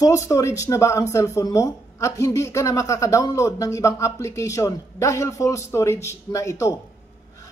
Full storage na ba ang cellphone mo? At hindi ka na makaka-download ng ibang application dahil full storage na ito.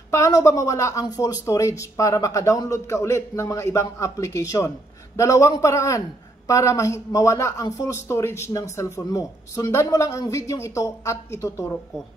Paano ba mawala ang full storage para maka-download ka ulit ng mga ibang application? Dalawang paraan para mawala ang full storage ng cellphone mo. Sundan mo lang ang video ito at ituturo ko.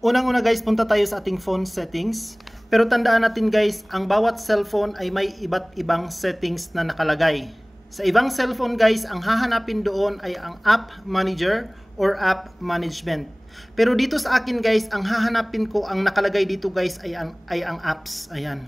Unang-una guys, punta tayo sa ating phone settings. Pero tandaan natin guys, ang bawat cellphone ay may iba't ibang settings na nakalagay. Sa ibang cellphone guys, ang hahanapin doon ay ang App Manager or App Management. Pero dito sa akin guys, ang hahanapin ko, ang nakalagay dito guys ay ang, ay ang apps. Ayan.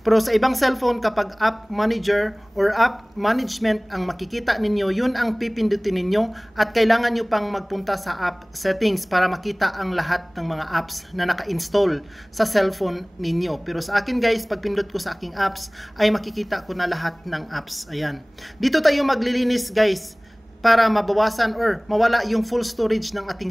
Pero sa ibang cellphone, kapag app manager or app management ang makikita ninyo, yun ang pipindutin ninyo at kailangan nyo pang magpunta sa app settings para makita ang lahat ng mga apps na naka-install sa cellphone ninyo. Pero sa akin guys, pag pindot ko sa aking apps, ay makikita ko na lahat ng apps. Ayan. Dito tayo maglilinis guys para mabawasan or mawala yung full storage ng ating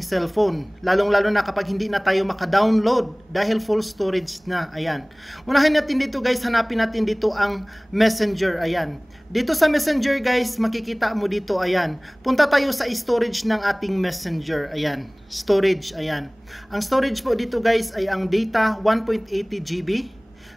cellphone. Lalong-lalo na kapag hindi na tayo maka-download dahil full storage na. Ayan. Unahin natin dito guys, hanapin natin dito ang Messenger. Ayan. Dito sa Messenger guys, makikita mo dito. Ayan. Punta tayo sa storage ng ating Messenger. Ayan. Storage. Ayan. Ang storage po dito guys ay ang data 1.80 GB,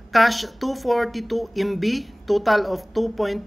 cache 242 MB, total of 2.2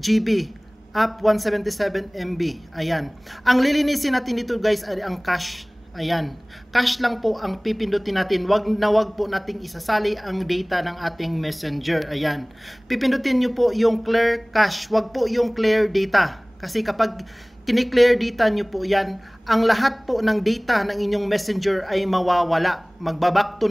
GB up 177 MB. Ayan. Ang lilinisin natin dito guys ay ang cache. Ayan. Cache lang po ang pipindutin natin. Wag na wag po nating isasali ang data ng ating messenger. Ayan. Pipindutin nyo po yung clear cache. Wag po yung clear data. Kasi kapag kiniklear data nyo po yan, ang lahat po ng data ng inyong messenger ay mawawala. Magbaback to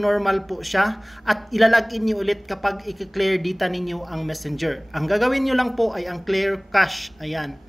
normal po siya at ilalagin nyo ulit kapag i-clear data ninyo ang messenger. Ang gagawin nyo lang po ay ang clear cache. Ayan.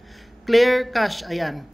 Clear cache. Ayan.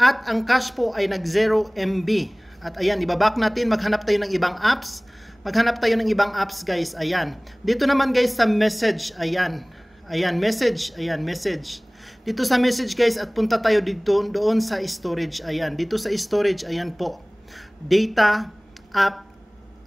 At ang cache po ay nag 0 MB. At ayan, ibaback natin. Maghanap tayo ng ibang apps. Maghanap tayo ng ibang apps guys. Ayan. Dito naman guys sa message. Ayan. Ayan, message. Ayan, message. Dito sa message guys at punta tayo dito doon sa storage. Ayan, dito sa storage ayan po. Data, app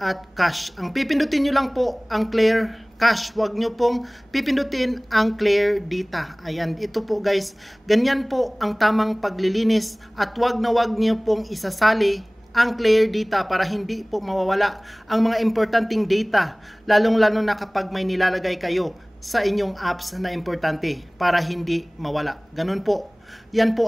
at cache. Ang pipindutin niyo lang po ang clear cache. Huwag niyo pong pipindutin ang clear data. Ayan, ito po guys. Ganyan po ang tamang paglilinis at wag na wag niyo pong isasali ang clear data para hindi po mawawala ang mga importanteng data lalong-lalo na kapag may nilalagay kayo sa inyong apps na importante para hindi mawala. Ganun po. Yan po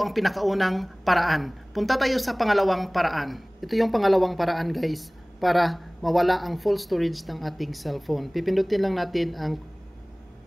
ang pinakaunang paraan. Punta tayo sa pangalawang paraan. Ito yung pangalawang paraan guys para mawala ang full storage ng ating cellphone. Pipindutin lang natin ang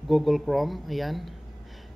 Google Chrome. Ayan.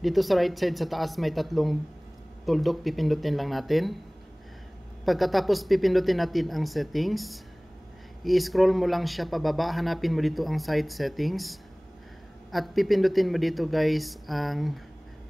Dito sa right side sa taas may tatlong tuldok. Pipindutin lang natin. Pagkatapos pipindutin natin ang settings. I-scroll mo lang siya pababa. Hanapin mo dito ang site settings at pipindutin mo dito guys ang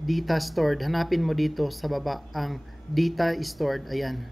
data stored. Hanapin mo dito sa baba ang data stored. Ayan.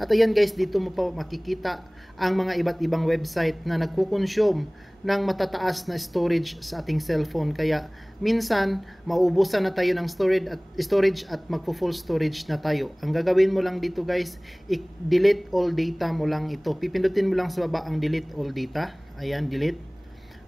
At ayan guys, dito mo pa makikita ang mga iba't ibang website na nagkukonsume ng matataas na storage sa ating cellphone. Kaya minsan, maubusan na tayo ng storage at, storage at magpo-full storage na tayo. Ang gagawin mo lang dito guys, i-delete all data mo lang ito. Pipindutin mo lang sa baba ang delete all data. Ayan, delete.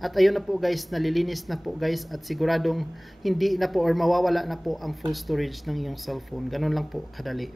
At ayun na po guys, nalilinis na po guys at siguradong hindi na po or mawawala na po ang full storage ng iyong cellphone. Ganun lang po kadali.